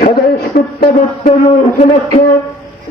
স্বদেশ প্রত্যাবর্তন উপলক্ষে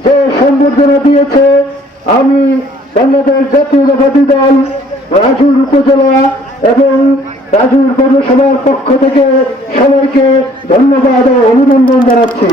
যে সম্বর্ধনা দিয়েছে আমি বাংলাদেশ জাতীয়তাবাদী দল রাজুর উপজেলা এবং রাজুর পৌরসভার পক্ষ থেকে সবাইকে ধন্যবাদ ও অভিনন্দন জানাচ্ছি।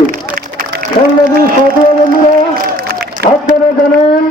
আপনারা জানেন,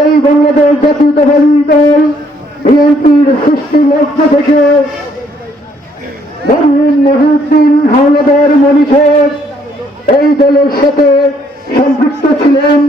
এই বাংলাদেশ জাতীয়তাবাদী দল বিএনপির সৃষ্টি লক্ষ্য থেকে মরহুম মহিউদ্দিন হাওলাদার মনীষের এই দলের সাথে সম্পৃক্ত ছিলেন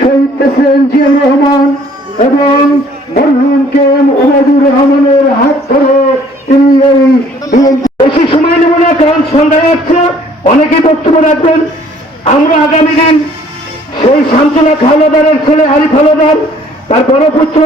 শহীদ প্রেসিডেন্ট জিয়াউর রহমান। এবং মরহুম কে? রহমানের হাত ধরে তিনি এই বেশি সময় নেব না, কারণ সন্ধ্যা যাচ্ছে অনেকেই বক্তব্য রাখবেন। আমরা আগামী দিন সেই শান্তলা হাওলাদারের ছেলে আরিফ হাওলাদার, তার বড় পুত্র,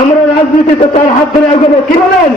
আমরা রাজনীতিতে তার হাত ধরে আগাবো। কি বলেন?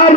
আর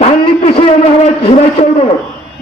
তার নির্দেশে আমরা সবাই চলবো।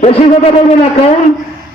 বেশি কথা বলব না, কারণ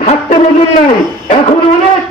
থাকতে মজুর নাই। এখন অনেক।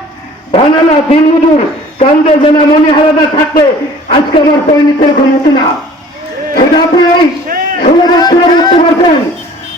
বানালা দিন মজুর কান্দে জানা মনে আলাদা থাকলে আজকে আমার পরিণতি এরকম হতো না। সেটা আপনি এই ষোলো বছরে পারছেন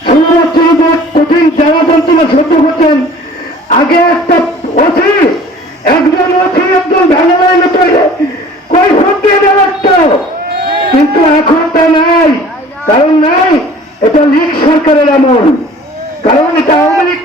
ষোলো বছরে যে কঠিন জ্বালা যন্ত্রণা সহ্য করছেন, আগে একটা অথি, একজন অথি, একজন ভ্যানালায় মতো কই ভোট দিয়ে দেওয়া কিন্তু এখন তা নাই, কারণ নাই, এটা লীগ সরকারের আমল। কারণ এটা আওয়ামী লীগ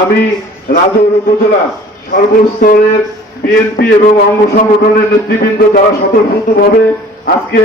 আমি রাজৌর উপজেলা সর্বস্তরের বিএনপি এবং অঙ্গ সংগঠনের নেতৃবৃন্দ যারা স্বতঃস্ফূর্তভাবে আজকে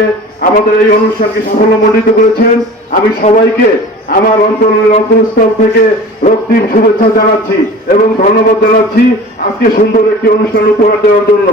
আমাদের এই অনুষ্ঠানকে সাফল্যমণ্ডিত করেছেন, আমি সবাইকে আমার অঞ্চলের অন্তঃস্থল থেকে রক্তিম শুভেচ্ছা জানাচ্ছি এবং ধন্যবাদ জানাচ্ছি আজকে সুন্দর একটি অনুষ্ঠান উপহার দেওয়ার জন্য।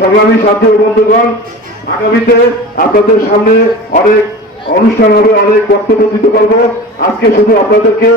সংগ্রামী সাথী বন্ধুগণ, আগামীতে আপনাদের সামনে অনেক অনুষ্ঠান হবে অনেক বক্তব্য দিতে পারব। আজকে শুধু আপনাদেরকে,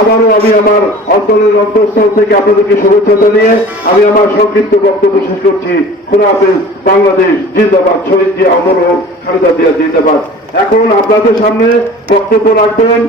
আবারও আমি আমার অন্তরের অন্তঃস্থল থেকে আপনাদেরকে শুভেচ্ছা জানিয়ে আমি আমার সংক্ষিপ্ত বক্তব্য শেষ করছি। খোলা হাফেজ, বাংলাদেশ জিন্দাবাদ, শহীদ জিয়া অমর খালেদা জিয়া জিন্দাবাদ। এখন আপনাদের সামনে বক্তব্য রাখবেন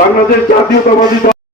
বাংলাদেশ জাতীয়তাবাদী